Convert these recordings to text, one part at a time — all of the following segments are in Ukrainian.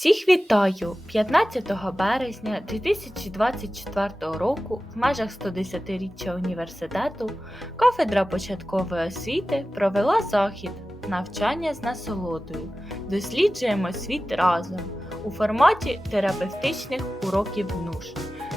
Всіх вітаю! 15 березня 2024 року в межах 110-річчя університету кафедра початкової освіти провела захід навчання з насолодою. Досліджуємо світ разом у форматі терапевтичних уроків НУШ.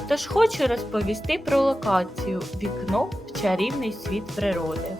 Тож хочу розповісти про локацію Вікно в чарівний світ природи.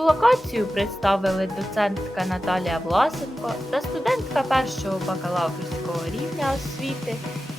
Локацію представили доцентка Наталія Власенко та студентка першого бакалаврського рівня освіти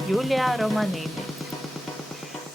Юлія Романидець.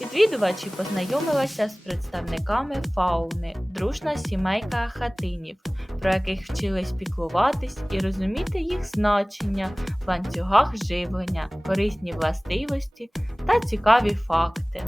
Відвідувачі познайомилися з представниками фауни, дружна сімейка хатинів, про яких вчились піклуватись і розуміти їх значення в ланцюгах живлення, корисні властивості та цікаві факти.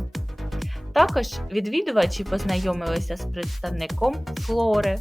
Також відвідувачі познайомилися з представником флори,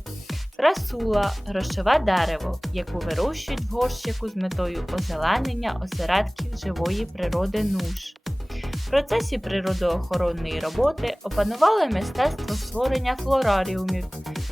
красула, грошове дерево, яку вирощують в горщику з метою озеленення осередків живої природи нуж. В процесі природоохоронної роботи опанували мистецтво створення флораріумів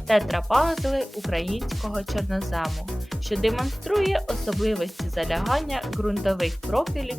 тетрапазли українського чорнозему, що демонструє особливості залягання ґрунтових профілів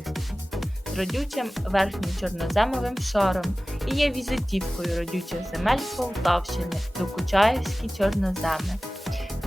родючим верхнім чорноземовим шаром і є візитівкою родючих земель Полтавщини Докучаївські чорноземи.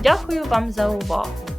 Дякую вам за увагу!